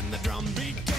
and the drum beat.